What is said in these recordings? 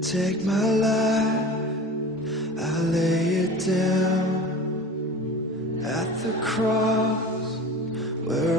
Take my life, I lay it down at the cross where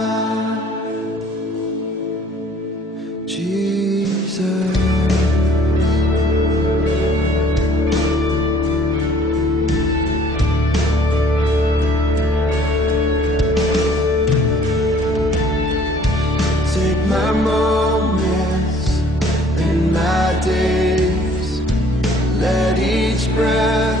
breath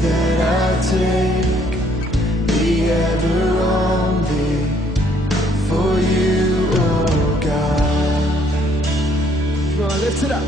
that I take ever for you, oh God. Come on, lift it up.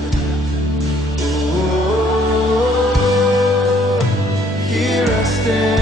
Oh, here I stand.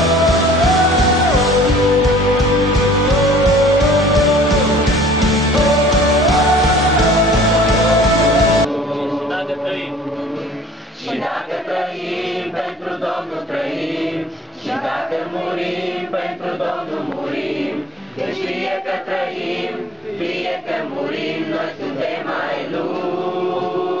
murim, pentru Domnul murim, deci fie că trăim, fie că murim, noi suntem mai luni.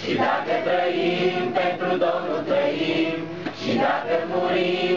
Și dacă trăim, pentru Domnul trăim, și dacă murim,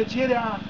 aprecierea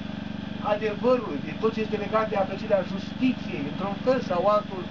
adevărului, de tot ce este legat de aprecierea justiției, într-un fel sau altul,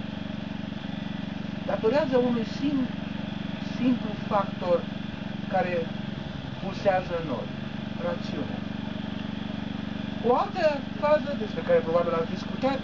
datorează unui sim, simplu factor care pulsează în noi, rațiunea. O altă fază despre care probabil ați discutat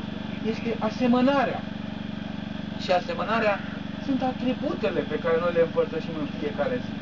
este asemănarea. Și asemănarea sunt atributele pe care noi le împărtășim în fiecare zi,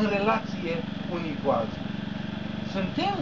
în relație unii cu alții. Suntem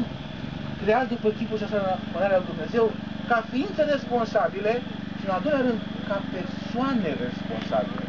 creați după chipul și asemănarea lui Dumnezeu ca ființe responsabile și, în al doilea rând, ca persoane responsabile.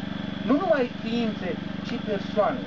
Nu numai ființe, ci persoane.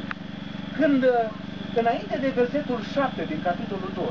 Când, înainte de versetul 7 din capitolul 2,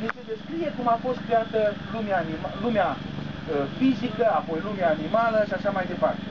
ne se descrie cum a fost creată lumea, anima, lumea uh, fizică, apoi lumea animală și așa mai departe.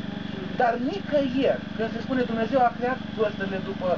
Dar nicăieri, când se spune Dumnezeu a creat păsările după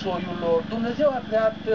soiul lor, Dumnezeu a creat uh,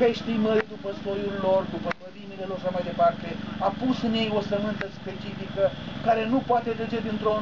peștii mării după soiul lor, după mărimile lor și așa mai departe, a pus în ei o sămânță specifică care nu poate trece dintr-o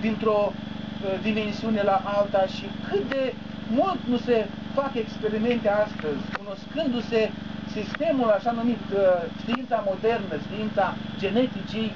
dintr, -o, uh, dimensiune la alta și cât de mult nu se fac experimente astăzi, cunoscându-se sistemul așa numit uh, știința modernă, știința geneticii,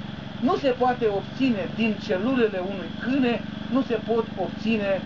nu se poate obține din celulele unui câine, nu se pot obține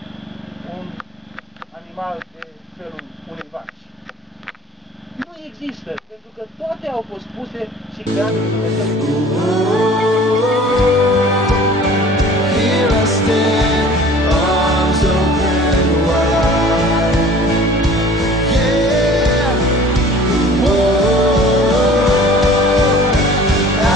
un animal de felul unei vaci. Nu există, pentru că toate au fost puse și create de Dumnezeu.